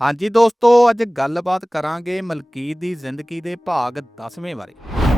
ਹਾਂਜੀ ਦੋਸਤੋ, ਅੱਜ ਗੱਲਬਾਤ ਕਰਾਂਗੇ ਮਲਕੀਤ ਦੀ ਜ਼ਿੰਦਗੀ ਦੇ ਭਾਗ 10ਵੇਂ ਬਾਰੇ।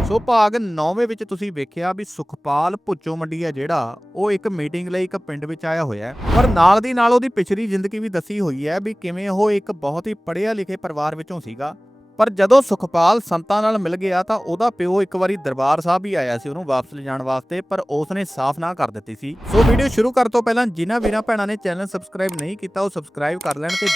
ਸੋ ਭਾਗ 9ਵੇਂ ਵਿੱਚ ਤੁਸੀਂ ਵੇਖਿਆ ਵੀ ਸੁਖਪਾਲ ਭੁੱਚੋ ਮੰਡੀ ਹੈ ਜਿਹੜਾ, ਉਹ ਇੱਕ ਮੀਟਿੰਗ ਲਈ ਇੱਕ ਪਿੰਡ ਵਿੱਚ ਆਇਆ ਹੋਇਆ ਪਰ ਨਾਲ ਦੀ ਨਾਲ ਉਹਦੀ ਪਿਛਲੀ ਜ਼ਿੰਦਗੀ ਵੀ ਦੱਸੀ ਹੋਈ ਹੈ ਵੀ ਕਿਵੇਂ ਉਹ ਇੱਕ ਬਹੁਤ ਹੀ ਪੜ੍ਹਿਆ ਲਿਖੇ ਪਰਿਵਾਰ ਵਿੱਚੋਂ ਸੀਗਾ। ਪਰ ਜਦੋਂ ਸੁਖਪਾਲ ਸੰਤਾਂ ਨਾਲ ਮਿਲ ਗਿਆ ਤਾਂ ਉਹਦਾ ਪਿਓ ਇੱਕ ਵਾਰੀ ਦਰਬਾਰ ਸਾਹਿਬ ਹੀ ਆਇਆ ਸੀ ਉਹਨੂੰ ਵਾਪਸ ਲਿਜਾਣ ਵਾਸਤੇ, ਪਰ ਉਸ ਨੇ ਸਾਫ਼ ਨਾ ਕਰ ਦਿੱਤੀ ਸੀ। ਸੋ ਵੀਡੀਓ ਸ਼ੁਰੂ ਕਰਨ ਤੋਂ ਪਹਿਲਾਂ ਜਿਨ੍ਹਾਂ ਵੀਰਾਂ ਭੈਣਾਂ ਨੇ ਚੈਨਲ ਸਬਸਕ੍ਰਾਈਬ ਨਹੀਂ ਕੀਤਾ, ਉਹ ਸਬਸਕ੍ਰਾਈਬ ਕਰ ਲੈਣ ਤੇ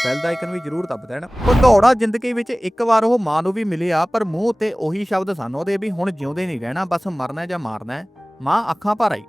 ਬੈਲ ਦਾ ਆਈਕਨ ਵੀ ਜ਼ਰੂਰ ਦੱਬ ਦੇਣ। ਭਗੌੜਾ ਜ਼ਿੰਦਗੀ ਵਿੱਚ ਇੱਕ ਵਾਰ ਉਹ ਮਾਂ ਨੂੰ ਵੀ ਮਿਲਿਆ, ਪਰ ਮੂੰਹ ਉੱਤੇ ਉਹੀ ਸ਼ਬਦ ਸਨ ਉਹਦੇ ਵੀ ਹੁਣ ਜਿਉਂਦੇ ਨਹੀਂ ਰਹਿਣਾ, ਬਸ ਮਰਨਾ ਜਾਂ ਮਾਰਨਾ ਮਾਂ, ਅੱਖਾਂ ਭਰ ਆਈ।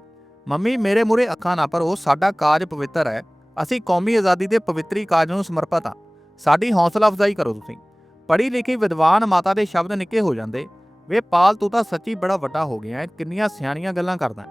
ਮੰਮੀ, ਮੇਰੇ ਮੂਰੇ ਅੱਖਾਂ ਨਾ ਭਰੋ, ਸਾਡਾ ਕਾਜ ਪਵਿੱਤਰ ਹੈ। ਅਸੀਂ ਕੌਮੀ ਆਜ਼ਾਦੀ ਦੇ ਪਵਿੱਤਰੀ ਕਾਜ ਨੂੰ ਸਮਰਪਿਤ ਹਾਂ। ਸਾਡੀ ਹੌਸਲਾ ਅਫਜ਼ਾਈ ਕਰੋ ਤੁਸੀਂ। ਪੜ੍ਹੀ ਲਿਖੀ ਵਿਦਵਾਨ ਮਾਤਾ ਦੇ ਸ਼ਬਦ ਨਿੱਕੇ ਹੋ ਜਾਂਦੇ। ਵੇ ਪਾਲ, ਤੂੰ ਤਾਂ ਸੱਚੀ ਬੜਾ ਵੱਡਾ ਹੋ ਗਿਆ ਕਿੰਨੀਆਂ ਸਿਆਣੀਆਂ ਗੱਲਾਂ ਕਰਦਾ।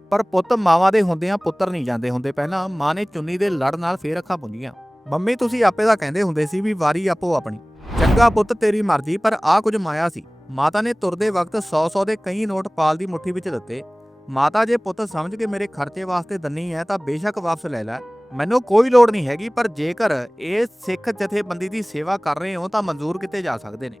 ਪਰ ਪੁੱਤ ਮਾਵਾਂ ਦੇ ਹੁੰਦਿਆਂ ਪੁੱਤਰ ਨਹੀਂ ਜਾਂਦੇ ਹੁੰਦੇ। ਪਹਿਲਾਂ ਮਾਂ ਨੇ ਚੁੰਨੀ ਦੇ ਲੜ ਨਾਲ ਫੇਰ ਅੱਖਾਂ ਪੁੰਝੀਆਂ ਮੰਮੀ, ਤੁਸੀਂ ਆਪੇ ਦਾ ਕਹਿੰਦੇ ਹੁੰਦੇ ਸੀ ਵੀ ਵਾਰੀ ਆਪੋ ਆਪਣੀ। ਚੰਗਾ ਪੁੱਤ, ਤੇਰੀ ਮਰਜ਼ੀ, ਪਰ ਆ ਕੁਝ ਮਾਇਆ ਸੀ। ਮਾਤਾ ਨੇ ਤੁਰਦੇ ਵਕਤ 100-100 ਦੇ ਕਈ ਨੋਟ ਪਾਲ ਦੀ ਮੁੱਠੀ ਵਿੱਚ ਦਿੱਤੇ। ਮਾਤਾ, ਜੇ ਪੁੱਤ ਸਮਝ ਕੇ ਮੇਰੇ ਖਰਚੇ ਵਾਸਤੇ ਦੰਨੀ ਹੈ ਤਾਂ ਬੇਸ਼ੱਕ ਵਾਪਸ ਲੈ ਲੈ। ਮੈਨੂੰ ਕੋਈ ਲੋੜ ਨਹੀਂ ਹੈਗੀ, ਪਰ ਜੇਕਰ ਇਹ ਸਿੱਖ ਜਥੇਬੰਦੀ ਦੀ ਸੇਵਾ ਕਰ ਰਹੇ ਹੋ ਤਾਂ ਮਨਜ਼ੂਰ ਕੀਤੇ ਜਾ ਸਕਦੇ ਨੇ।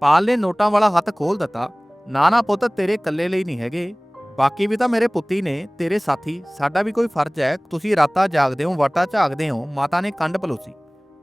ਪਾਲ ਨੇ ਨੋਟਾਂ ਵਾਲਾ ਹੱਥ ਖੋਲ ਦਿੱਤਾ। ਨਾ ਨਾ ਪੁੱਤ, ਤੇਰੇ ਇਕੱਲੇ ਲਈ ਨਹੀਂ ਹੈਗੇ। ਬਾਕੀ ਵੀ ਤਾਂ ਮੇਰੇ ਪੁੱਤੀ ਨੇ, ਤੇਰੇ ਸਾਥੀ, ਸਾਡਾ ਵੀ ਕੋਈ ਫਰਜ਼ ਹੈ। ਤੁਸੀਂ ਰਾਤਾਂ ਜਾਗਦੇ ਹੋ, ਵਾਟਾ ਝਾਕਦੇ ਹੋ, ਮਾਤਾ ਨੇ ਕੰਡ ਪਲੋਸੀ।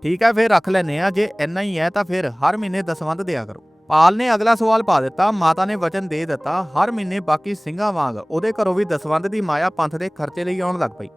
ਠੀਕ ਹੈ, ਫਿਰ ਰੱਖ ਲੈਨੇ ਆ ਜੇ ਇੰਨਾ ਹੀ ਹੈ ਤਾਂ ਫਿਰ ਹਰ ਮਹੀਨੇ ਦਸਵੰਧ ਦਿਆ ਕਰੋ। ਪਾਲ ਨੇ ਅਗਲਾ ਸਵਾਲ ਪਾ ਦਿੱਤਾ। ਮਾਤਾ ਨੇ ਵਚਨ ਦੇ ਦਿੱਤਾ। ਹਰ ਮਹੀਨੇ ਬਾਕੀ ਸਿੰਘਾਂ ਵਾਂਗ ਉਹਦੇ ਘਰੋਂ ਵੀ ਦਸਵੰਧ ਦੀ ਮਾਇਆ ਪੰਥ ਦੇ ਖਰਚੇ ਲਈ ਆਉਣ ਲੱਗ ਪਈ।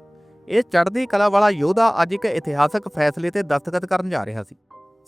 ਇਹ ਚੜ੍ਹਦੀ ਕਲਾ ਵਾਲਾ ਯੋਧਾ ਅੱਜ ਇੱਕ ਇਤਿਹਾਸਕ ਫੈਸਲੇ ਤੇ ਦਸਤਖਤ ਕਰਨ ਜਾ ਰਿਹਾ ਸੀ।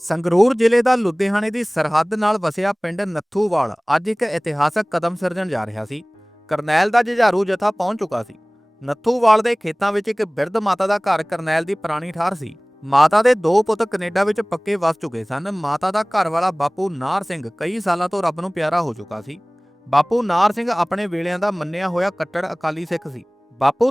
ਸੰਗਰੂਰ ਜ਼ਿਲ੍ਹੇ ਦਾ ਲੁਧਿਆਣੇ ਦੀ ਸਰਹੱਦ ਨਾਲ ਵਸਿਆ ਪਿੰਡ ਨੱਥੂਵਾਲ ਅੱਜ ਇੱਕ ਇਤਿਹਾਸਕ ਕਦਮ ਸਿਰਜਣ ਜਾ ਰਿਹਾ ਸੀ। ਕਰਨੈਲ ਦਾ ਜੁਝਾਰੂ ਜਥਾ ਪਹੁੰਚ ਚੁੱਕਾ ਸੀ। ਨੱਥੂਵਾਲ ਦੇ ਖੇਤਾਂ ਵਿੱਚ ਇੱਕ ਬਿਰਧ ਮਾਤਾ ਦਾ ਘਰ ਕਰਨੈਲ ਦੀ ਪੁਰਾਣੀ ਠਾਰ ਸੀ। ਮਾਤਾ ਦੇ ਦੋ ਪੁੱਤ ਕੈਨੇਡਾ ਵਿੱਚ ਪੱਕੇ ਵਸ ਚੁੱਕੇ ਸਨ। ਮਾਤਾ ਦਾ ਘਰ ਵਾਲਾ ਬਾਪੂ ਨਾਰ ਸਿੰਘ ਕਈ ਸਾਲਾਂ ਤੋਂ ਰੱਬ ਨੂੰ ਪਿਆਰਾ ਹੋ ਚੁੱਕਾ ਸੀ। ਬਾਪੂ ਨਾਰ ਸਿੰਘ ਆਪਣੇ ਵੇਲਿਆਂ ਦਾ ਮੰਨਿਆ ਹੋਇਆ ਕੱਟੜ ਅਕਾਲੀ ਸਿੱਖ ਸੀ। ਬਾਪੂ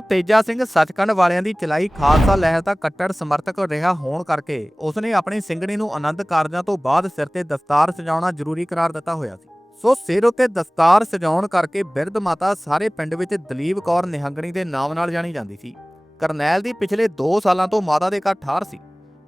ਤੇਜਾ ਸਿੰਘ ਸੱਚਖੰਡ ਵਾਲਿਆਂ ਦੀ ਚਲਾਈ ਖਾਲਸਾ ਲਹਿਰ ਦਾ ਕੱਟੜ ਸਮਰਥਕ ਰਿਹਾ ਹੋਣ ਕਰਕੇ ਉਸਨੇ ਆਪਣੀ ਸਿੰਘਣੀ ਨੂੰ ਆਨੰਦ ਕਾਰਜਾਂ ਤੋਂ ਬਾਅਦ ਸਿਰ ਤੇ ਦਸਤਾਰ ਸਜਾਉਣਾ ਜ਼ਰੂਰੀ ਕਰਾਰ ਦਿੱਤਾ ਹੋਇਆ ਸੀ। ਸੋ ਸਿਰ ਉੱਤੇ ਦਸਤਾਰ ਸਜਾਉਣ ਕਰਕੇ ਬਿਰਧ ਮਾਤਾ ਸਾਰੇ ਪਿੰਡ ਵਿੱਚ ਦਲੀਪ ਕੌਰ ਨਿਹੰਗਣੀ ਦੇ ਨਾਮ ਨਾਲ ਜਾਣੀ ਜਾਂਦੀ ਸੀ। ਕਰਨੈਲ ਦੀ ਪਿਛਲੇ 2 ਸਾਲਾਂ ਤੋਂ ਮਾਤਾ ਦੇ ਘਰ ਠਾਰ ਸੀ।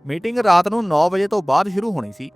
ਮੀਟਿੰਗ ਰਾਤ ਨੂੰ 9 ਵਜੇ ਤੋਂ ਬਾਅਦ ਸ਼ੁਰੂ ਹੋਣੀ ਸੀ।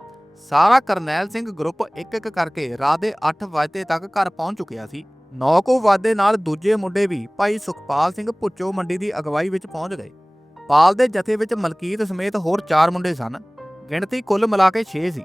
ਸਾਰਾ ਕਰਨੈਲ ਸਿੰਘ ਗਰੁੱਪ ਇੱਕ ਇੱਕ ਕਰਕੇ ਰਾਤ ਦੇ 8 ਵਜੇ ਤੱਕ ਘਰ ਪਹੁੰਚ ਚੁੱਕਿਆ ਸੀ। ਨੌ ਕੁ ਵਾਦੇ ਨਾਲ ਦੂਜੇ ਮੁੰਡੇ ਵੀ ਭਾਈ ਸੁਖਪਾਲ ਸਿੰਘ ਭੁੱਚੋ ਮੰਡੀ ਦੀ ਅਗਵਾਈ ਵਿੱਚ ਪਹੁੰਚ ਗਏ। ਪਾਲ ਦੇ ਜਥੇ ਵਿੱਚ ਮਲਕੀਤ ਸਮੇਤ ਹੋਰ 4 ਮੁੰਡੇ ਸਨ। ਗਿਣਤੀ ਕੁੱਲ ਮਿਲਾ ਕੇ 6 ਸੀ।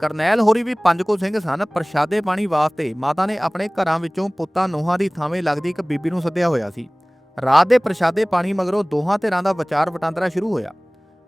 ਕਰਨੈਲ ਹੋਰੀ ਵੀ ਪੰਜ ਕੋ ਸਿੰਘ ਸਨ। ਪ੍ਰਸ਼ਾਦੇ ਪਾਣੀ ਵਾਸਤੇ ਮਾਤਾ ਨੇ ਆਪਣੇ ਘਰਾਂ ਵਿੱਚੋਂ ਪੁੱਤਾਂ ਨੋਹਾਂ ਦੀ ਥਾਵੇਂ ਲੱਗਦੀ ਇੱਕ ਬੀਬੀ ਨੂੰ ਸੱਦਿਆ ਹੋਇਆ ਸੀ। ਰਾਤ ਦੇ ਪ੍ਰਸ਼ਾਦੇ ਪਾਣੀ ਮਗਰੋਂ ਦੋਹਾਂ ਧਿਰਾਂ ਦਾ ਵਿਚਾਰ ਵਟਾਂਦਰਾ ਸ਼ੁਰੂ ਹੋਇਆ।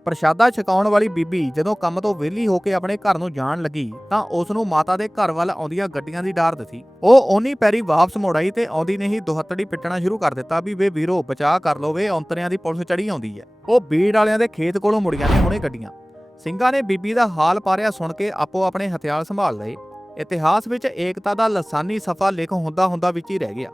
ਪ੍ਰਸ਼ਾਦਾ ਛਕਾਉਣ ਵਾਲੀ ਬੀਬੀ ਜਦੋਂ ਕੰਮ ਤੋਂ ਵਿਹਲੀ ਹੋ ਕੇ ਆਪਣੇ ਘਰ ਨੂੰ ਜਾਣ ਲੱਗੀ ਤਾਂ ਉਸ ਨੂੰ ਮਾਤਾ ਦੇ ਘਰ ਵੱਲ ਆਉਂਦੀਆਂ ਗੱਡੀਆਂ ਦੀ ਡਾਰ ਦਿੱਤੀ। ਉਹ ਓਨੀ ਪੈਰੀ ਵਾਪਸ ਮੁੜਾਈ ਤੇ ਆਉਂਦੀ ਨੇ ਹੀ ਦੁਹੱਤੜੀ ਪਿੱਟਣਾ ਸ਼ੁਰੂ ਕਰ ਦਿੱਤਾ ਵੀ ਵੇ ਵੀਰੋ ਬਚਾਅ ਕਰ ਲੋ ਵੇ ਔਂਤਰਿਆਂ ਦੀ ਪੁਲਿਸ ਚੜੀ ਆਉਂਦੀ ਹੈ। ਉਹ ਬੀੜ ਵਾਲਿਆਂ ਦੇ ਖੇਤ ਕੋਲੋਂ ਮੁੜੀਆਂ ਨੇ ਹੁਣੇ ਗੱਡੀਆਂ। ਸਿੰਘਾਂ ਨੇ ਬੀਬੀ ਦਾ ਹਾਲ ਪਾਰਿਆ ਸੁਣ ਕੇ ਆਪੋ ਆਪਣੇ ਹਥਿਆਰ ਸੰਭਾਲ ਲਏ। ਇਤਿਹਾਸ ਵਿੱਚ ਏਕਤਾ ਦਾ ਲਸਾਨੀ ਸਫਾ ਲਿਖ ਹੁੰਦਾ ਹੁੰਦਾ ਵਿੱਚ ਹੀ ਰਹਿ ਗਿਆ।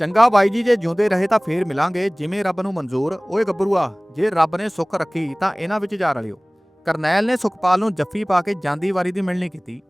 ਚੰਗਾ ਬਾਈ ਜੀ, ਜੇ ਜਿਉਂਦੇ ਰਹੇ ਤਾਂ ਫੇਰ ਮਿਲਾਂਗੇ, ਜਿਵੇਂ ਰੱਬ ਨੂੰ ਮਨਜ਼ੂਰ। ਓਏ ਗੱਭਰੂਆ ਜੇ ਰੱਬ ਨੇ ਸੁੱਖ ਰੱਖੀ ਤਾਂ ਇਹਨਾਂ ਵਿੱਚ ਜਾ ਰਲਿਓ। ਕਰਨੈਲ ਨੇ ਸੁਖਪਾਲ ਨੂੰ ਜੱਫੀ ਪਾ ਕੇ ਜਾਂਦੀ ਵਾਰੀ ਦੀ ਮਿਲਣੀ ਕੀਤੀ।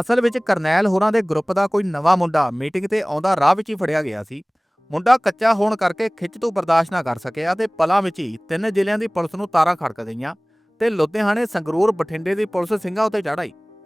ਅਸਲ ਵਿੱਚ ਕਰਨੈਲ ਹੋਰਾਂ ਦੇ ਗਰੁੱਪ ਦਾ ਕੋਈ ਨਵਾਂ ਮੁੰਡਾ ਮੀਟਿੰਗ ਤੇ ਆਉਂਦਾ ਰਾਹ ਵਿੱਚ ਹੀ ਫੜਿਆ ਗਿਆ ਸੀ। ਮੁੰਡਾ ਕੱਚਾ ਹੋਣ ਕਰਕੇ ਖਿੱਚ ਤੋਂ ਬਰਦਾਸ਼ਤ ਨਾ ਕਰ ਸਕਿਆ ਤੇ ਪਲਾਂ ਵਿੱਚ ਹੀ ਤਿੰਨ ਜ਼ਿਲ੍ਹਿਆਂ ਦੀ ਪੁਲਿਸ ਨੂੰ ਤਾਰਾਂ ਖੜਕ ਗਈਆਂ ਤੇ ਲੁਧਿਆਣੇ, ਸੰਗਰੂਰ, ਬਠਿੰਡੇ ਦੀ ਪੁਲਿਸ ਸਿੰਘਾਂ ਉੱਤੇ ਚੜ੍ਹ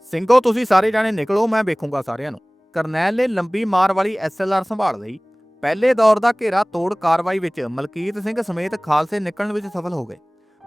ਸਿੰਘੋ, ਤੁਸੀਂ ਸਾਰੇ ਜਾਣੇ ਨਿਕਲੋ, ਮੈਂ ਵੇਖੂੰਗਾ ਸਾਰਿਆਂ ਨੂੰ। ਕਰਨੈਲ ਨੇ ਲੰਬੀ ਮਾਰ ਵਾਲੀ ਐਸਐਲਆਰ ਸੰਭਾਲ ਲਈ। ਪਹਿਲੇ ਦੌਰ ਦਾ ਘੇਰਾ ਤੋੜ ਕਾਰਵਾਈ ਵਿੱਚ ਮਲਕੀਤ ਸਿੰਘ ਸਮੇਤ ਖਾਲਸੇ ਨਿਕਲਣ ਵਿੱਚ ਸਫਲ ਹੋ ਗਏ।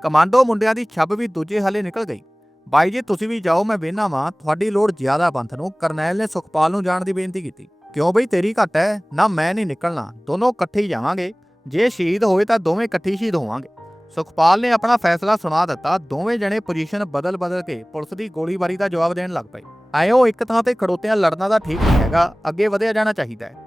ਕਮਾਂਡੋ ਮੁੰਡਿਆਂ ਦੀ ਛੱਬ ਵੀ ਦੂਜੇ ਹਲੇ ਨਿਕਲ ਗਈ। ਬਾਈ ਜੀ, ਤੁਸੀਂ ਵੀ ਜਾਓ, ਮੈਂ ਵੇਨਾ ਵਾਂ। ਤੁਹਾਡੀ ਲੋੜ ਜ਼ਿਆਦਾ ਪੰਥ ਨੂੰ। ਕਰਨੈਲ ਨੇ ਸੁਖਪਾਲ ਨੂੰ ਜਾਣ ਦੀ ਬੇਨਤੀ ਕੀਤੀ। ਕਿਉਂ ਬਈ, ਤੇਰੀ ਘੱਟ ਹੈ ਨਾ ਮੈਂ ਨਹੀਂ ਨਿਕਲਣਾ। ਦੋਨੋਂ ਇਕੱਠੇ ਹੀ ਜਾਵਾਂਗੇ। ਜੇ ਸ਼ਹੀਦ ਹੋਏ ਤਾਂ ਦੋਵੇਂ ਇਕੱਠੇ ਸ਼ਹੀਦ ਹੋਵਾਂਗੇ। ਸੁਖਪਾਲ ਨੇ ਆਪਣਾ ਫੈਸਲਾ ਸੁਣਾ ਦਿੱਤਾ। ਦੋਵੇਂ ਜਣੇ ਪੋਜੀਸ਼ਨ ਬਦਲ-ਬਦਲ ਕੇ ਪੁਲਿਸ ਦੀ ਗੋਲੀਬਾਰੀ ਦਾ ਜਵਾਬ ਦੇਣ ਲੱਗ ਪਏ। ਆਇਓ ਇੱਕ ਥਾਂ ਤੇ ਖੜੋਤਿਆਂ ਲੜਨਾ ਦਾ ਠੀਕ ਨਹੀਂ ਹੈਗਾ। ਅੱਗੇ ਵਧਿਆ ਜਾਣਾ ਚਾਹੀਦਾ ਹੈ।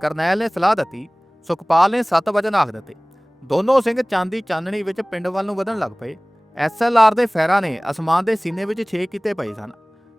ਕਰਨੈਲ ਨੇ ਸਲਾਹ ਦਿੱਤੀ ਸੁਖਪਾਲ ਨੇ ਸੱਤ ਵਜਨ ਆਖ ਦਿੱਤੇ। ਦੋਨੋਂ ਸਿੰਘ ਚਾਂਦੀ ਚਾਨਣੀ ਵਿੱਚ ਪਿੰਡ ਵੱਲ ਨੂੰ ਵਧਣ ਲੱਗ ਪਏ। ਐਸਐਲਆਰ ਦੇ ਫੈਰਾਂ ਨੇ ਅਸਮਾਨ ਦੇ ਸੀਨੇ ਵਿੱਚ ਛੇ ਕੀਤੇ ਪਏ ਸਨ।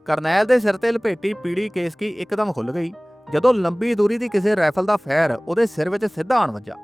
ਕਰਨੈਲ ਦੇ ਸਿਰ ਤੇ ਲਪੇਟੀ ਪੀੜੀ ਕੇਸਕੀ ਇੱਕਦਮ ਖੁੱਲ ਗਈ। ਜਦੋਂ ਲੰਬੀ ਦੂਰੀ ਦੀ ਕਿਸੇ ਰਾਈਫਲ ਦਾ ਫੈਰ ਉਹਦੇ ਸਿਰ ਵਿੱਚ ਸਿੱਧਾ ਆਣ ਵੱਜਾ।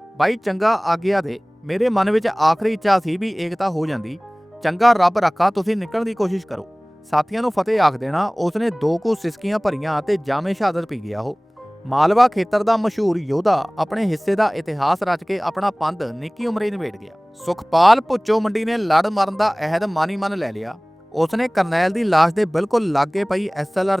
ਬਾਈ ਚੰਗਾ ਆਗਿਆ ਦੇ, ਮੇਰੇ ਮਨ ਵਿੱਚ ਆਖਰੀ ਇੱਛਾ ਸੀ ਵੀ ਏਕਤਾ ਹੋ ਜਾਂਦੀ। ਚੰਗਾ ਰੱਬ ਰੱਖਾ, ਤੁਸੀਂ ਨਿਕਲਣ ਦੀ ਕੋਸ਼ਿਸ਼ ਕਰੋ। ਸਾਥੀਆਂ ਨੂੰ ਫਤਿਹ ਆਖ ਦੇਣਾ, ਉਸਨੇ ਦੋ ਕੁ ਸਿਸਕੀਆਂ ਭਰੀਆਂ ਤੇ ਜਾਮੇ ਸ਼ਹਾਦਤ ਪੀ ਗਿਆ ਉਹ। ਮਾਲਵਾ ਖੇਤਰ ਦਾ ਮਸ਼ਹੂਰ ਯੋਧਾ ਆਪਣੇ ਹਿੱਸੇ ਦਾ ਇਤਿਹਾਸ ਰਚ ਕੇ ਆਪਣਾ ਪੰਧ ਨਿੱਕੀ ਉਮਰੇ ਨਿਬੇੜ ਗਿਆ। ਸੁਖਪਾਲ ਭੁੱਚੋ ਮੰਡੀ ਨੇ ਲੜ ਮਰਨ ਦਾ ਅਹਿਦ ਮਾਨੀ ਮਨ ਲੈ ਲਿਆ। ਉਸਨੇ ਕਰਨੈਲ ਦੀ ਲਾਸ਼ ਦੇ ਬਿਲਕੁਲ ਲਾਗੇ ਪਈ ਐਸਐਲਆਰ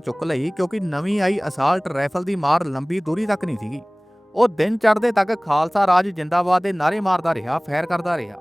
ਚੁੱਕ ਲਈ ਕਿਉਂਕਿ ਨਵੀਂ ਆਈ ਅਸਾਲਟ ਰਾਈਫਲ ਦੀ ਮਾਰ ਲੰਬੀ ਦੂਰੀ ਤੱਕ ਨਹੀਂ ਸੀਗੀ। ਉਹ ਦਿਨ ਚੜ੍ਹਦੇ ਤੱਕ ਖਾਲਸਾ ਰਾਜ ਜਿੰਦਾਬਾਦ ਦੇ ਨਾਰੇ ਮਾਰਦਾ ਰਿਹਾ, ਫੈਰ ਕਰਦਾ ਰਿਹਾ।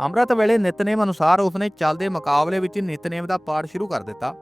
ਅੰਮ੍ਰਿਤ ਵੇਲੇ ਨਿਤਨੇਮ ਅਨੁਸਾਰ ਉਸਨੇ ਚੱਲਦੇ ਮੁਕਾਬਲੇ ਵਿੱਚ ਨਿਤਨੇਮ ਦਾ ਪਾਠ ਸ਼ੁਰੂ ਕਰ ਦਿੱਤਾ।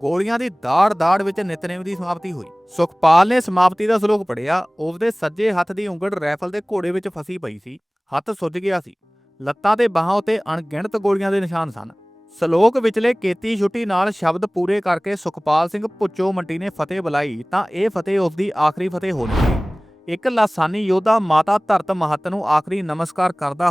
ਗੋਲੀਆਂ ਦੀ ਦਾੜ-ਦਾੜ ਵਿੱਚ ਨਿਤਨੇਮ ਦੀ ਸਮਾਪਤੀ ਹੋਈ। ਸੁਖਪਾਲ ਨੇ ਸਮਾਪਤੀ ਦਾ ਸ਼ਲੋਕ ਪੜਿਆ ਉਸਦੇ ਸੱਜੇ ਹੱਥ ਦੀ ਉਂਗਲ ਰਾਈਫਲ ਦੇ ਘੋੜੇ ਵਿੱਚ ਫਸੀ ਪਈ ਸੀ। ਹੱਥ ਸੁੱਜ ਗਿਆ ਸੀ। ਲੱਤਾਂ ਤੇ ਬਾਹਾਂ ਉੱਤੇ ਅਣਗਿਣਤ ਗੋਲੀਆਂ ਦੇ ਨਿਸ਼ਾਨ ਸਨ। ਸ਼ਲੋਕ ਵਿਚਲੇ ਕੇਤੀ ਛੁੱਟੀ ਨਾਲ ਸ਼ਬਦ ਪੂਰੇ ਕਰਕੇ ਸੁਖਪਾਲ ਸਿੰਘ ਪੁੱਚੋ ਮੰਟੀ ਨੇ ਫਤਿਹ ਬੁਲਾਈ ਤਾਂ ਇਹ ਫਤਿਹ ਉਸ ਦੀ ਆਖਰੀ ਫਤਿਹ ਹੋ ਨਿਕਲੀ ਇੱਕ ਲਾਸਾਨੀ ਯੋਧਾ ਮਾਤਾ ਧਰਤ ਮਹੱਤ ਨੂੰ ਆਖਰੀ ਨਮਸਕਾਰ ਕਰਦਾ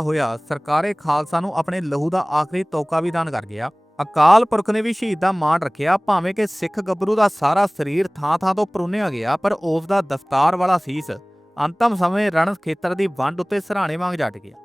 ਹੋਇਆ ਸਰਕਾਰੇ ਖਾਲਸਾ ਨੂੰ ਆਪਣੇ ਲਹੂ ਦਾ ਆਖਰੀ ਤੋਕਾ ਵੀ ਦਾਨ ਕਰ ਗਿਆ। ਅਕਾਲ ਪੁਰਖ ਨੇ ਵੀ ਸ਼ਹੀਦ ਦਾ ਮਾਣ ਰੱਖਿਆ, ਭਾਵੇਂ ਕਿ ਸਿੱਖ ਗੱਭਰੂ ਦਾ ਸਾਰਾ ਸਰੀਰ ਥਾਂ-ਥਾਂ ਤੋਂ ਪਰੁੰਨਿਆ ਗਿਆ, ਪਰ ਉਸ ਦਾ ਦਸਤਾਰ ਵਾਲਾ ਸੀਸ ਅੰਤਮ ਸਮੇਂ ਰਣ ਖੇਤਰ ਦੀ ਵੰਡ ਉੱਤੇ ਸਰਾਣੇ ਵਾਂਗ ਜੱਟ ਗਿਆ।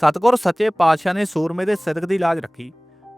ਸਤਗੁਰ ਸੱਚੇ ਪਾਤਸ਼ਾਹ ਨੇ ਸੂਰਮੇ ਦੇ ਸਿਦਕ ਦੀ ਲਾਜ ਰੱਖੀ।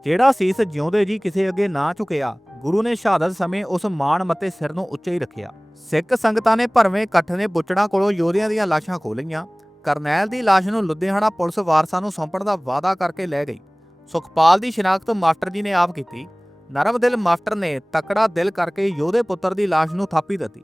ਜਿਹੜਾ ਸੀਸ ਜਿਉਂਦੇ ਜੀ ਕਿਸੇ ਅੱਗੇ ਨਾ ਝੁਕਿਆ, ਗੁਰੂ ਨੇ ਸ਼ਹਾਦਤ ਸਮੇਂ ਉਸ ਮਾਣ ਮਤੇ ਸਿਰ ਨੂੰ ਉੱਚੇ ਹੀ ਰੱਖਿਆ। ਸਿੱਖ ਸੰਗਤਾਂ ਨੇ ਭਰਵੇਂ ਇਕੱਠ ਨੇ ਬੁੱਚੜਾਂ ਕੋਲੋਂ ਯੋਧਿਆਂ ਦੀਆਂ ਲਾਸ਼ਾਂ ਖੋਲ੍ਹੀਆਂ ਕਰਨੈਲ ਦੀ ਲਾਸ਼ ਨੂੰ ਲੁਧਿਆਣਾ ਪੁਲਿਸ ਵਾਰਸਾਂ ਨੂੰ ਸੌਂਪਣ ਦਾ ਵਾਅਦਾ ਕਰਕੇ ਲੈ ਗਈ। ਸੁਖਪਾਲ ਦੀ ਸ਼ਨਾਖਤ ਮਾਸਟਰ ਜੀ ਨੇ ਆਪ ਕੀਤੀ। ਨਰਮ ਦਿਲ ਮਾਸਟਰ ਨੇ ਤਕੜਾ ਦਿਲ ਕਰਕੇ ਯੋਧੇ ਪੁੱਤਰ ਦੀ ਲਾਸ਼ ਨੂੰ ਥਾਪੀ ਦਿੱਤੀ।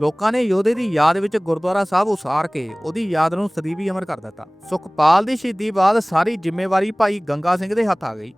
ਲੋਕਾਂ ਨੇ ਯੋਧੇ ਦੀ ਯਾਦ ਵਿੱਚ ਗੁਰਦੁਆਰਾ ਸਾਹਿਬ ਉਸਾਰ ਕੇ ਉਹਦੀ ਯਾਦ ਨੂੰ ਸਦੀਵੀ ਅਮਰ ਕਰ ਦਿੱਤਾ। ਸੁਖਪਾਲ ਦੀ ਸ਼ਹੀਦੀ ਬਾਅਦ ਸਾਰੀ ਜ਼ਿੰਮੇਵਾਰੀ ਭਾਈ ਗੰਗਾ ਸਿੰਘ ਦੇ ਹੱਥ ਆ ਗਈ।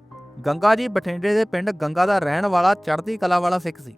ਗੰਗਾ ਜੀ ਬਠਿੰਡੇ ਦੇ ਪਿੰਡ ਗੰਗਾ ਦਾ ਰਹਿਣ ਵਾਲਾ, ਚੜ੍ਹਦੀ ਕਲਾ ਵਾਲਾ ਸਿੱਖ ਸੀ।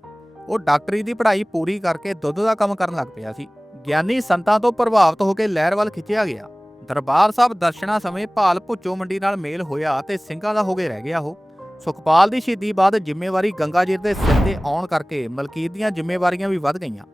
ਉਹ ਡਾਕਟਰੀ ਦੀ ਪੜ੍ਹਾਈ ਪੂਰੀ ਕਰਕੇ ਦੁੱਧ ਦਾ ਕੰਮ ਕਰਨ ਲੱਗ ਪਿਆ ਸੀ। ਗਿਆਨੀ ਸੰਤਾਂ ਤੋਂ ਪ੍ਰਭਾਵਿਤ ਹੋ ਕੇ ਲਹਿਰ ਵੱਲ ਖਿੱਚਿਆ ਗਿਆ। ਦਰਬਾਰ ਸਾਹਿਬ ਦਰਸ਼ਨਾਂ ਸਮੇਂ ਭਾਲ ਭੁੱਚੋ ਮੰਡੀ ਨਾਲ ਮੇਲ ਹੋਇਆ ਤੇ ਸਿੰਘਾਂ ਦਾ ਹੋ ਕੇ ਰਹਿ ਗਿਆ ਉਹ। ਸੁਖਪਾਲ ਦੀ ਸ਼ਹੀਦੀ ਬਾਅਦ ਜ਼ਿੰਮੇਵਾਰੀ ਗੰਗਾ ਜੀ ਦੇ ਸਿਰ ਤੇ ਆਉਣ ਕਰਕੇ ਮਲਕੀਤ ਦੀਆਂ ਜ਼ਿੰਮੇਵਾਰੀਆਂ ਵੀ ਵੱਧ ਗਈਆਂ।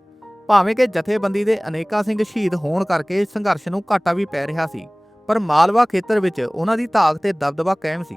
ਭਾਵੇਂ ਕਿ ਜਥੇਬੰਦੀ ਦੇ ਅਨੇਕਾਂ ਸਿੰਘ ਸ਼ਹੀਦ ਹੋਣ ਕਰਕੇ ਸੰਘਰਸ਼ ਨੂੰ ਘਾਟਾ ਵੀ ਪੈ ਰਿਹਾ ਸੀ, ਪਰ ਮਾਲਵਾ ਖੇਤਰ ਵਿੱਚ ਉਹਨਾਂ ਦੀ ਧਾਕ ਤੇ ਦਬਦਬਾ ਕਾਇਮ ਸੀ।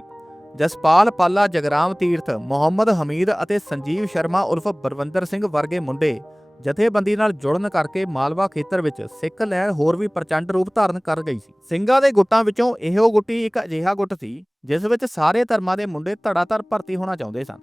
ਜਸਪਾਲ ਪਾਲਾ, ਜਗਰਾਮ ਤੀਰਥ, ਮੁਹੰਮਦ ਹਮੀਦ ਅਤੇ ਸੰਜੀਵ ਸ਼ਰਮਾ ਉਰਫ ਬਰਵੰਦਰ ਸਿੰਘ ਵਰਗੇ ਮੁੰਡੇ ਜਥੇਬੰਦੀ ਨਾਲ ਜੁੜਨ ਕਰਕੇ ਮਾਲਵਾ ਖੇਤਰ ਵਿੱਚ ਸਿੱਖ ਲਹਿਰ ਹੋਰ ਵੀ ਪ੍ਰਚੰਡ ਰੂਪ ਧਾਰਨ ਕਰ ਗਈ ਸੀ। ਸਿੰਘਾਂ ਦੇ ਗੁੱਟਾਂ ਵਿੱਚੋਂ ਇਹੋ ਗੁੱਟੀ ਇੱਕ ਅਜਿਹਾ ਗੁੱਟ ਸੀ, ਜਿਸ ਵਿੱਚ ਸਾਰੇ ਧਰਮਾਂ ਦੇ ਮੁੰਡੇ ਧੜਾਧੜ ਭਰਤੀ ਹੋਣਾ ਚਾਹੁੰਦੇ ਸਨ।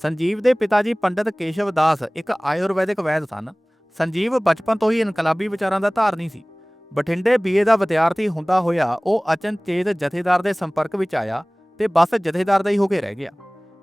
ਸੰਜੀਵ ਦੇ ਪਿਤਾ ਜੀ ਪੰਡਿਤ ਕੇਸ਼ਵ ਦਾਸ ਇੱਕ ਆਯੁਰਵੈਦਿਕ ਵੈਦ ਸਨ। ਸੰਜੀਵ ਬਚਪਨ ਤੋਂ ਹੀ ਇਨਕਲਾਬੀ ਵਿਚਾਰਾਂ ਦਾ ਧਾਰਨੀ ਸੀ। ਬਠਿੰਡੇ ਬੀਏ ਦਾ ਵਿਦਿਆਰਥੀ ਹੁੰਦਾ ਹੋਇਆ, ਉਹ ਅਚਨਚੇਤ ਜਥੇਦਾਰ ਦੇ ਸੰਪਰਕ ਵਿੱਚ ਆਇਆ ਤੇ ਬਸ ਜਥੇਦਾਰ ਦਾ ਹੀ ਹੋ ਕੇ ਰਹਿ ਗਿਆ।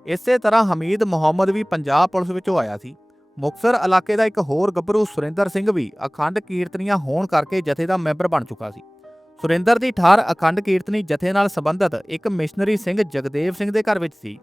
ਇਸੇ ਤਰ੍ਹਾਂ ਹਮੀਦ ਮੁਹੰਮਦ ਵੀ ਪੰਜਾਬ ਪੁਲਿਸ ਵਿੱਚੋਂ ਆਇਆ ਸੀ। ਮੁਕਸਰ ਇਲਾਕੇ ਦਾ ਇੱਕ ਹੋਰ ਗੱਭਰੂ ਸੁਰਿੰਦਰ ਸਿੰਘ ਵੀ ਅਖੰਡ ਕੀਰਤਨੀਆਂ ਹੋਣ ਕਰਕੇ ਜਥੇ ਦਾ ਮੈਂਬਰ ਬਣ ਚੁੱਕਾ ਸੀ। ਸੁਰਿੰਦਰ ਦੀ ਠਾਰ ਅਖੰਡ ਕੀਰਤਨੀ ਜਥੇ ਨਾਲ ਸੰਬੰਧਿਤ ਇੱਕ ਮਿਸ਼ਨਰੀ ਸਿੰਘ ਜਗਦੇਵ ਸਿੰਘ ਦੇ ਘਰ ਵਿੱਚ ਸੀ।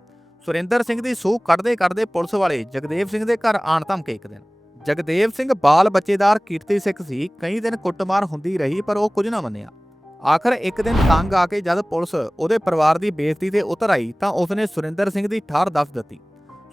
ਸੁਰਿੰਦਰ ਸਿੰਘ ਦੀ ਸੂਹ ਕੱਢਦੇ ਕੱਢਦੇ ਪੁਲਿਸ ਵਾਲੇ ਜਗਦੇਵ ਸਿੰਘ ਦੇ ਘਰ ਆਣ ਧਮਕੇ ਇੱਕ ਦਿਨ। ਜਗਦੇਵ ਸਿੰਘ ਬਾਲ ਬੱਚੇਦਾਰ ਕੀਰਤੀ ਸਿੱਖ ਸੀ, ਕਈ ਦਿਨ ਕੁੱਟਮਾਰ ਹੁੰਦੀ ਰਹੀ ਪਰ ਉਹ ਕੁਝ ਨਾ ਮੰਨਿਆ। ਆਖਰ ਇੱਕ ਦਿਨ ਤੰਗ ਆ ਕੇ ਜਦ ਪੁਲਿਸ ਉਹਦੇ ਪਰਿਵਾਰ ਦੀ ਬੇਇੱਜ਼ਤੀ ਤੇ ਉਤਰ ਆਈ ਤਾਂ ਉਸਨੇ ਸੁਰਿੰਦਰ ਸਿੰਘ ਦੀ ਠਾਰ ਦੱਸ ਦਿੱਤੀ।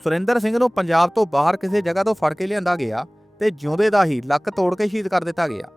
ਸੁਰਿੰਦਰ ਸਿੰਘ ਨੂੰ ਪੰਜਾਬ ਤੋਂ ਬਾਹਰ ਕਿਸੇ ਜਗ੍ਹਾ ਤੋਂ ਫੜ ਕੇ ਲਿਆਂਦਾ ਗਿਆ ਤੇ ਜਿਉਂਦੇ ਦਾ ਹੀ ਲੱਕ ਤੋੜ ਕੇ ਸ਼ਹੀਦ ਕਰ ਦਿੱਤਾ ਗਿਆ।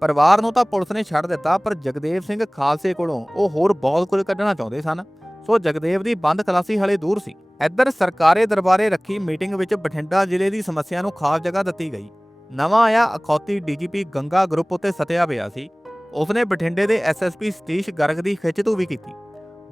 ਪਰਿਵਾਰ ਨੂੰ ਤਾਂ ਪੁਲਿਸ ਨੇ ਛੱਡ ਦਿੱਤਾ, ਪਰ ਜਗਦੇਵ ਸਿੰਘ ਖਾਲਸੇ ਕੋਲੋਂ ਉਹ ਹੋਰ ਬਹੁਤ ਕੁਝ ਕੱਢਣਾ ਚਾਹੁੰਦੇ ਸਨ। ਸੋ ਜਗਦੇਵ ਦੀ ਬੰਦ ਖਲਾਸੀ ਹਲੇ ਦੂਰ ਸੀ। ਇੱਧਰ ਸਰਕਾਰੇ ਦਰਬਾਰੇ ਰੱਖੀ ਮੀਟਿੰਗ ਵਿੱਚ ਬਠਿੰਡਾ ਜ਼ਿਲ੍ਹੇ ਦੀ ਸਮੱਸਿਆ ਨੂੰ ਖਾਸ ਜਗ੍ਹਾ ਦਿੱਤੀ ਗਈ। ਨਵਾਂ ਆਇਆ ਅਖੌਤੀ ਡੀਜੀਪੀ ਗੰਗਾ ਗਰੁੱਪ ਉੱਤੇ ਸਤਿਆ ਪਿਆ ਸੀ। ਉਸਨੇ ਬਠਿੰਡੇ ਦੇ ਐਸਐਸਪੀ ਸਤੀਸ਼ ਗਰਗ ਦੀ ਖਿੱਚਤੂ ਵੀ ਕੀਤੀ।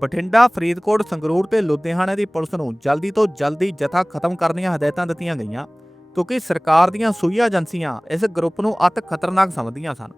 ਬਠਿੰਡਾ, ਫਰੀਦਕੋਟ, ਸੰਗਰੂਰ ਤੇ ਲੁਧਿਆਣਾ ਦੀ ਪੁਲਿਸ ਨੂੰ ਜਲਦੀ ਤੋਂ ਜਲਦੀ ਜਥਾ ਖਤਮ ਕਰਨ ਦੀਆਂ ਹਦਾਇਤਾਂ ਦਿੱਤੀਆਂ ਗਈਆਂ, ਕਿਉਂਕਿ ਸਰਕਾਰ ਦੀਆਂ ਸੂਈਆ ਏਜੰਸੀਆਂ ਇਸ ਗਰੁੱਪ ਨੂੰ ਅਤ ਖਤਰਨਾਕ ਸਮਝਦੀਆਂ ਸਨ।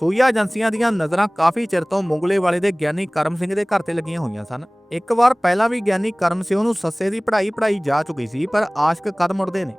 ਸੂਈਆ ਏਜੰਸੀਆਂ ਦੀਆਂ ਨਜ਼ਰਾਂ ਕਾਫੀ ਚਿਰ ਤੋਂ ਮੁਗਲੇ ਵਾਲੇ ਦੇ ਗਿਆਨੀ ਕਰਮ ਸਿੰਘ ਦੇ ਘਰ ਤੇ ਲੱਗੀਆਂ ਹੋਈਆਂ ਸਨ। ਇੱਕ ਵਾਰ ਪਹਿਲਾਂ ਵੀ ਗਿਆਨੀ ਕਰਮ ਸਿੰਘ ਨੂੰ ਸੱਸੇ ਦੀ ਪੜ੍ਹਾਈ ਪੜ੍ਹਾਈ ਜਾ ਚੁੱਕੀ ਸੀ, ਪਰ ਆਸ਼ਕ ਕਦਮ ਮੁੜਦੇ ਨੇ।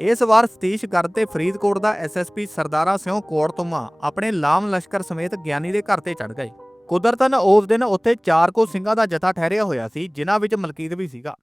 ਇਸ ਵਾਰ ਸਤੀਸ਼ ਗਰਗ ਤੇ ਫਰੀਦਕੋਟ ਦਾ ਐਸਐਸਪੀ ਸਰਦਾਰਾ ਸਿੰਘ ਕੋੜਤੁਮਾ ਆਪਣੇ ਲਾਮ ਲਸ਼ਕਰ ਸਮੇਤ ਗਿਆਨੀ ਦੇ ਘਰ ਤੇ ਚੜ ਗਏ। ਕੁਦਰਤਨ ਉਸ ਦਿਨ ਉੱਥੇ ਚਾਰ ਕੋ ਸਿੰਘਾਂ ਦਾ ਜਥਾ ਠਹਿਰਿਆ ਹੋਇਆ ਸੀ, ਜਿਨ੍ਹਾਂ ਵਿੱਚ ਮਲਕੀਤ ਵੀ ਸੀਗਾ।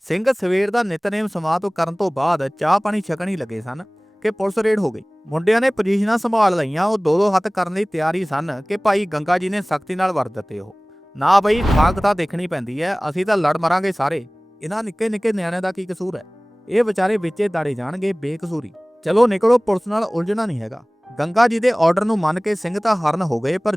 ਸਿੰਘ ਸਵੇਰ ਦਾ ਨਿਤਨੇਮ ਸਮਾਪਤ ਕਰਨ ਤੋਂ ਬਾਅਦ ਚਾਹ ਪਾਣੀ ਛਕਣ ਹੀ ਲੱਗੇ ਸਨ ਕਿ ਪੁਲਿਸ ਰੇਡ ਹੋ ਗਈ। ਮੁੰਡਿਆਂ ਨੇ ਪੋਜੀਸ਼ਨਾਂ ਸੰਭਾਲ ਲਈਆਂ, ਉਹ ਦੋ ਦੋ ਹੱਥ ਕਰਨ ਲਈ ਤਿਆਰ ਹੀ ਸਨ ਕਿ ਭਾਈ ਗੰਗਾ ਜੀ ਨੇ ਸਖਤੀ ਨਾਲ ਵਰ ਦਿੱਤੇ ਉਹ। ਨਾ ਬਈ, ਥਾਕ ਤਾਂ ਦੇਖਣੀ ਪੈਂਦੀ ਹੈ ਅਸੀਂ ਤਾਂ ਲੜ ਮਰਾਂਗੇ ਸਾਰੇ। ਇਹਨਾਂ ਨਿੱਕੇ ਨਿੱਕੇ ਨਿਆਣਿਆਂ ਦਾ ਕੀ ਕਸੂਰ ਹੈ ਇਹ ਵਿਚਾਰੇ ਵਿੱਚੇ ਦਾੜੇ ਜਾਣਗੇ, ਬੇਕਸੂਰੀ। ਚਲੋ ਨਿਕਲੋ, ਪੁਲਿਸ ਨਾਲ ਉਲਝਣਾ ਨਹੀਂ ਹੈਗਾ। ਗੰਗਾ ਜੀ ਦੇ ਆਰਡਰ ਨੂੰ ਮੰਨ ਕੇ ਸਿੰਘ ਤਾਂ ਹਰਨ ਹੋ ਗਏ, ਪਰ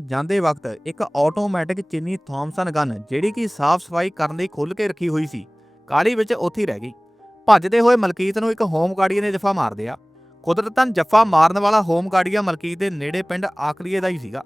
ਜਾਂਦੇ ਵਕਤ ਇੱਕ ਆਟੋਮੈਟਿਕ ਚੀਨੀ ਥੌਮਸਨ ਗਨ ਜਿਹੜੀ ਕਿ ਸਾਫ਼ ਸਫ਼ਾਈ ਕਰਨ ਲਈ ਖੁੱਲ ਕੇ ਰੱਖੀ ਹੋਈ ਸੀ ਕਾਲੀ ਵਿੱਚ ਉੱਥੇ ਰਹਿ ਗਈ। ਭੱਜਦੇ ਹੋਏ ਮਲਕੀਤ ਨੂੰ ਇੱਕ ਹੋਮ ਗਾਰਡੀਅਨ ਨੇ ਜਫਾ ਮਾਰ ਦਿਆ। ਕੁਦਰਤਨ ਜਫਾ ਮਾਰਨ ਵਾਲਾ ਹੋਮ ਗਾਰਡੀਆ ਮਲਕੀਤ ਦੇ ਨੇੜੇ ਪਿੰਡ ਆਕਲੀਏ ਦਾ ਹੀ ਸੀਗਾ।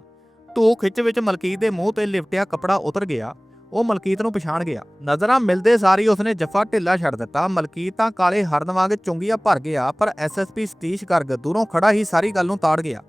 ਧੂ ਖਿੱਚ ਵਿੱਚ ਮਲਕੀਤ ਦੇ ਮੂੰਹ ਤੇ ਲਿਪਟਿਆ ਕਪੜਾ ਉਤਰ ਗਿਆ। ਉਹ ਮਲਕੀਤ ਨੂੰ ਪਛਾਣ ਗਿਆ। ਨਜ਼ਰਾਂ ਮਿਲਦੇ ਸਾਰੀ ਉਸਨੇ ਜੱਫਾ ਢਿੱਲਾ ਛੱਡ ਦਿੱਤਾ। ਮਲਕੀਤ ਤਾਂ ਕਾਲੇ ਹਰਨ ਵਾਂਗ ਚੁੰਗੀਆਂ ਭਰ ਗਿਆ, ਪਰ ਐਸਐਸਪੀ ਸਤੀਸ਼ ਗਰਗ ਦੂਰੋਂ ਖੜਾ ਹੀ ਸਾਰੀ ਗੱਲ ਨੂੰ ਤਾੜ ਗਿਆ।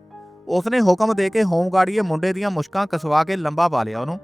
ਉਸਨੇ ਹੁਕਮ ਦੇ ਕੇ ਹੋਮਗਾਰਡੀਏ ਮੁੰਡੇ ਦੀਆਂ ਮੁਸ਼ਕਾਂ ਕਸਵਾ ਕੇ ਲੰਬਾ ਪਾ ਲਿਆ ਉਹਨੂੰ।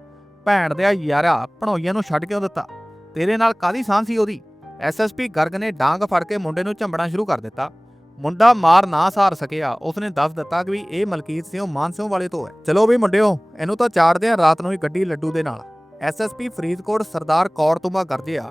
ਭੈਣ ਦੇ ਯਾਰਾ, ਭਣੋਈਆਂ ਨੂੰ ਛੱਡ ਕਿਉਂ ਦਿੱਤਾ? ਤੇਰੇ ਨਾਲ ਕਾਦੀ ਸਾਂਝ ਸੀ ਉਹਦੀ? ਐਸਐਸਪੀ ਗਰਗ ਨੇ ਡਾਂਗ ਫੜ ਕੇ ਮੁੰਡੇ ਨੂੰ ਝੰਬਣਾ ਸ਼ੁਰੂ ਕਰ ਦਿੱਤਾ। ਮੁੰਡਾ ਮਾਰ ਨਾ ਸਾਰ ਸਕਿਆ। ਉਸਨੇ ਦੱਸ ਦਿੱਤਾ ਕਿ ਵੀ ਇਹ ਮਲਕੀਤ ਸਿੰਘ ਮਾਨਸਿਓ ਵਾਲੇ ਤੋਂ ਹੈ। ਚਲੋ ਵੀ ਮੁੰਡਿਓ, ਇਹਨੂੰ ਤਾਂ ਚਾੜਦੇ ਆ ਰਾਤ ਨੂੰ ਹੀ ਗੱਡੀ ਲੱਡੂ ਦੇ ਨਾਲ। ਐਸਐਸਪੀ ਫਰੀਦਕੋਟ ਸਰਦਾਰ ਕੌਰ ਤੁਮਾ ਗਰਜਿਆ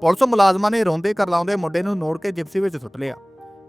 ਪੁਲਿਸ ਮੁਲਾਜ਼ਮਾਂ ਨੇ ਰੋਂਦੇ ਕਰਲਾਉਂਦੇ ਮੁੰਡੇ ਨੂੰ ਨੋੜ ਕੇ ਜਿਪਸੀ ਵਿੱਚ ਸੁੱਟ ਲਿਆ।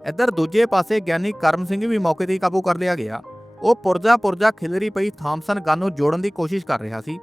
ਇੱਧਰ ਦੂਜੇ ਪਾਸੇ ਗਿਆਨੀ ਕਰਮ ਸਿੰਘ ਵੀ ਮੌਕੇ ਤੇ ਕਾਬੂ ਕਰ ਲਿਆ ਗਿਆ। ਉਹ ਪੁਰਜਾ ਪੁਰਜਾ ਖਿਲਰੀ ਪਈ ਥਾਮਸਨ ਗਨ ਨੂੰ ਜੋੜਨ ਦੀ ਕੋਸ਼ਿਸ਼ ਕਰ ਰਿਹਾ ਸੀ।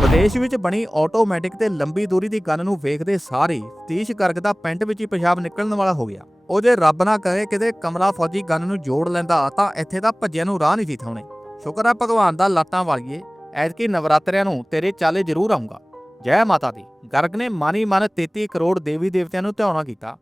ਵਿਦੇਸ਼ ਵਿੱਚ ਬਣੀ ਆਟੋਮੈਟਿਕ ਤੇ ਲੰਬੀ ਦੂਰੀ ਦੀ ਗਨ ਨੂੰ ਵੇਖਦੇ ਸਾਰੇ ਸਤੀਸ਼ ਗਰਗ ਦਾ ਪੈਂਟ ਵਿੱਚ ਹੀ ਪਿਸ਼ਾਬ ਨਿਕਲਣ ਵਾਲਾ ਹੋ ਗਿਆ। ਉਹ ਜੇ ਰੱਬ ਨਾ ਕਹੇ ਕਿਤੇ ਕਮਲਾ ਫੌਜੀ ਗਨ ਨੂੰ ਜੋੜ ਲੈਂਦਾ ਤਾਂ ਇੱਥੇ ਤਾਂ ਭੱਜਿਆਂ ਨੂੰ ਰਾਹ ਨਹੀਂ ਸੀ ਥਾਉਣੇ। ਸ਼ੁਕਰ ਆ ਭਗਵਾਨ ਦਾ ਲਾਟਾਂ ਵਾਲੀਏ। ਐਤਕੀ ਨਵਰਾਤਰਿਆਂ ਨੂੰ ਤੇਰੇ ਚਾਲੇ ਜ਼ਰੂਰ ਆਉਂਗਾ ਜੈ ਮਾਤਾ ਦੀ। ਗਰਗ ਨੇ ਮਾਨੀ ਮਨ 33 ਕਰੋੜ ਦੇਵੀ ਦੇਵਤਿਆਂ ਨੂੰ ਧਿਆਉਣਾ ਕੀਤਾ।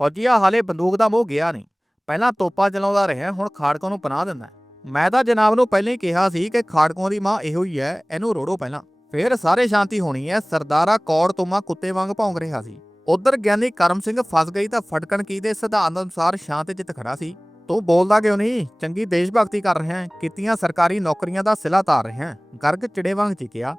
ਫੌਜੀਆ ਹਾਲੇ ਬੰਦੂਕ ਦਾ ਮੋਹ ਗਿਆ ਨਹੀਂ। ਪਹਿਲਾਂ ਤੋਪਾ ਚਲਾਉਂਦਾ ਰਿਹਾ, ਹੁਣ ਖਾੜਕਾਂ ਨੂੰ ਪਨਾਹ ਦਿੰਦਾ ਮੈਂ ਤਾਂ ਜਨਾਬ ਨੂੰ ਪਹਿਲਾਂ ਹੀ ਕਿਹਾ ਸੀ ਕਿ ਖਾੜਕਾਂ ਦੀ ਮਾਂ ਇਹੋ ਹੀ ਹੈ, ਇਹਨੂੰ ਰੋੜੋ ਪਹਿਲਾਂ। ਫੇਰ ਸਾਰੇ ਸ਼ਾਂਤੀ ਹੋਣੀ ਹੈ, ਸਰਦਾਰਾ ਕੌੜ ਤੋਮਾ ਕੁੱਤੇ ਵਾਂਗ ਭੌਂਕ ਰਿਹਾ ਸੀ। ਉਧਰ ਗਿਆਨੀ ਕਰਮ ਸਿੰਘ ਫਸ ਗਈ ਤਾਂ ਫਟਕਣ ਕੀ ਦੇ ਸਿਧਾਂਤ ਅਨੁਸਾਰ ਸ਼ਾਂਤ ਚਿੱਤ ਖੜਾ ਸੀ। ਤੂੰ ਬੋਲਦਾ ਕਿਉਂ ਨਹੀਂ? ਚੰਗੀ ਦੇਸ਼ ਭਗਤੀ ਕਰ ਰਿਹਾ ਹੈ, ਕੀਤੀਆਂ ਸਰਕਾਰੀ ਨੌਕਰੀਆਂ ਦਾ ਸਿਲਾ ਤਾਰ ਰਿਹਾ ਹੈ। ਗਰਗ ਚਿੜੇ ਵਾਂਗ ਚਿਕਿਆ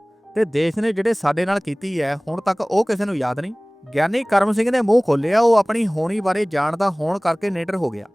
ਤੇ ਦੇਸ਼ ਨੇ ਜਿਹੜੇ ਸਾਡੇ ਨਾਲ ਕੀਤੀ ਹੈ, ਹੁਣ ਤੱਕ ਉਹ ਕਿਸੇ ਨੂੰ ਯਾਦ ਨਹੀਂ? ਗਿਆਨੀ ਕਰਮ ਸਿੰਘ ਨੇ ਮੂੰਹ ਖੋਲਿਆ ਉਹ ਆਪਣੀ ਹੋਣੀ ਬਾਰੇ ਜਾਣਦਾ ਹੋਣ ਕਰਕੇ ਨੇਟਰ ਹੋ ਗਿਆ।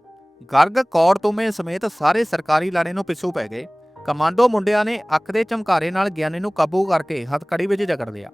ਗਰਗ ਕੌਰ ਤੁਮੇ ਸਮੇਤ ਸਾਰੇ ਸਰਕਾਰੀ ਲਾੜੇ ਨੂੰ ਪਿੱਛੂ ਪੈ ਗਏ। ਕਮਾਂਡੋ ਮੁੰਡਿਆਂ ਨੇ ਅੱਖ ਦੇ ਚਮਕਾਰੇ ਨਾਲ ਗਿਆਨੀ ਨੂੰ ਕਾਬੂ ਕਰਕੇ ਹੱਥਕੜੀ ਵਿੱਚ ਜਕੜ ਲਿਆ।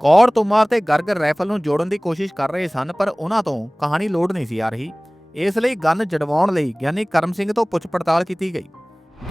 ਕੌਰ ਤੁਮਾਰ ਤੇ ਗਰਗ ਰਾਈਫਲ ਨੂੰ ਜੋੜਨ ਦੀ ਕੋਸ਼ਿਸ਼ ਕਰ ਰਹੇ ਸਨ, ਪਰ ਉਹਨਾਂ ਤੋਂ ਕਹਾਣੀ ਲੋਡ ਨਹੀਂ ਸੀ ਆ ਰਹੀ। ਇਸ ਲਈ ਗਨ ਜੜਵਾਉਣ ਲਈ ਗਿਆਨੀ ਕਰਮ ਸਿੰਘ ਤੋਂ ਪੁੱਛ ਪੜਤਾਲ ਕੀਤੀ ਗਈ।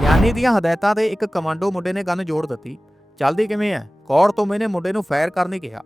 ਗਿਆਨੀ ਦੀਆਂ ਹਦਾਇਤਾਂ ਤੇ ਇੱਕ ਕਮਾਂਡੋ ਮੁੰਡੇ ਨੇ ਗਨ ਜੋੜ ਦਿੱਤੀ। ਚੱਲਦੀ ਕਿਵੇਂ ਹੈ ਕੌੜ ਤੋਂ ਮੈਨੇ ਮੁੰਡੇ ਨੂੰ ਫਾਇਰ ਕਰਨ ਲਈ ਕਿਹਾ।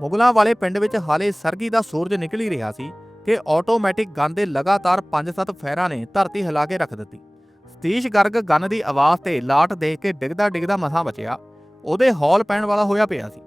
ਮੁਗਲਾਂ ਵਾਲੇ ਪਿੰਡ ਵਿੱਚ ਹਾਲੇ ਸਰਗੀ ਦਾ ਸੂਰਜ ਨਿਕਲ ਹੀ ਰਿਹਾ ਸੀ ਕਿ ਆਟੋਮੈਟਿਕ ਗਨ ਦੇ ਲਗਾਤਾਰ 5-7 ਫੈਰਾਂ ਨੇ ਧਰਤੀ ਹਿਲਾ ਕੇ ਰੱਖ ਦਿੱਤੀ। ਸਤੀਸ਼ ਗਰਗ ਗਨ ਦੀ ਆਵਾਜ਼ ਤੇ ਲਾਟ ਦੇਖ ਕੇ ਡਿੱਗਦਾ ਡਿੱਗਦਾ ਮਸਾਂ ਬਚਿਆ। ਉਹਦੇ ਹੌਲ ਪੈਣ ਵਾਲਾ ਹੋਇਆ ਪਿਆ ਸੀ।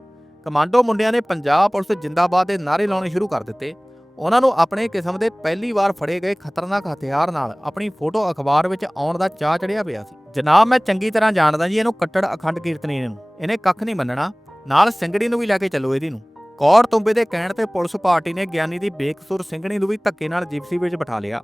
ਕਮਾਂਡੋ ਮੁੰਡਿਆਂ ਨੇ ਪੰਜਾਬ ਪੁਲਿਸ ਜਿੰਦਾਬਾਦ ਦੇ ਨਾਰੇ ਲਾਉਣੇ ਸ਼ੁਰੂ ਕਰ ਦਿੱਤੇ। ਉਹਨਾਂ ਨੂੰ ਆਪਣੇ ਕਿਸਮ ਦੇ ਪਹਿਲੀ ਵਾਰ ਫੜੇ ਗਏ ਖਤਰਨਾਕ ਹਥਿਆਰ ਨਾਲ ਆਪਣੀ ਫੋਟੋ ਅਖਬਾਰ ਵਿੱਚ ਆਉਣ ਦਾ ਚਾਹ ਚੜਿਆ ਪਿਆ ਸੀ। ਜਨਾਬ, ਮੈਂ ਚੰਗੀ ਤਰ੍ਹਾਂ ਜਾਣਦਾ ਜੀ, ਇਹਨੂੰ ਕੱਟੜ ਅਖੰਡ ਕੀਰਤਨੀ ਨੂੰ। ਇਹਨੇ ਕੱਖ ਨਹੀਂ ਮੰਨਣਾ। ਨਾਲ ਸਿੰਗੜੀ ਨੂੰ ਵੀ ਲੈ ਕੇ ਚੱਲੋ ਇਹਦੀ ਨੂੰ। ਕੌਰ ਤੁੰਬੇ ਦੇ ਕਹਿਣ ਤੇ ਪੁਲਿਸ ਪਾਰਟੀ ਨੇ ਗਿਆਨੀ ਦੀ ਬੇਕਸੂਰ ਸਿੰਘਣੀ ਨੂੰ ਵੀ ਧੱਕੇ ਨਾਲ ਜਿਪਸੀ ਵਿੱਚ ਬਿਠਾ ਲਿਆ।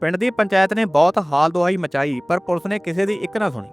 ਪਿੰਡ ਦੀ ਪੰਚਾਇਤ ਨੇ ਬਹੁਤ ਹਾਲ ਦੁਆਈ ਮਚਾਈ, ਪਰ ਪੁਲਿਸ ਨੇ ਕਿਸੇ ਦੀ ਇੱਕ ਨਾ ਸੁਣੀ।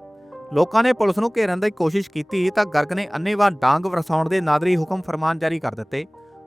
ਲੋਕਾਂ ਨੇ ਪੁਲਿਸ ਨੂੰ ਘੇਰਨ ਦੀ ਕੋਸ਼ਿਸ਼ ਕੀਤੀ ਤਾਂ ਗਰਗ ਨੇ ਅੰਨੇਵਾਹ ਡਾਂਗ ਵਰਸਾਉਣ ਦੇ ਨਾਦਰੀ ਹੁਕਮ ਫਰਮਾਨ ਜਾਰੀ ਕਰ ਦਿੱਤੇ।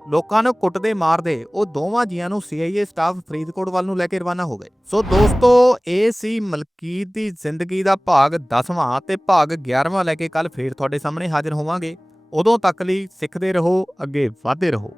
ਲੋਕਾਂ ਨੂੰ ਕੁੱਟਦੇ ਮਾਰਦੇ ਉਹ ਦੋਵਾਂ ਜੀਆਂ ਨੂੰ ਸੀਆਈਏ ਸਟਾਫ ਫਰੀਦਕੋਟ ਵੱਲ ਨੂੰ ਲੈ ਕੇ ਰਵਾਨਾ ਹੋ ਗਏ। ਸੋ ਦੋਸਤੋ, ਇਹ ਸੀ ਮਲਕੀਤ ਦੀ ਜ਼ਿੰਦਗੀ ਦਾ ਭਾਗ 10ਵਾਂ ਤੇ ਭਾਗ 11ਵਾਂ ਲੈ ਕੇ ਕੱਲ ਫੇਰ ਤੁਹਾਡੇ ਸਾਹਮਣੇ ਹਾਜ਼ਰ ਹੋਵਾਂਗੇ। ਉਦੋਂ ਤੱਕ ਲਈ ਸਿੱਖਦੇ ਰਹੋ, ਅੱਗੇ ਵਧਦੇ ਰਹੋ।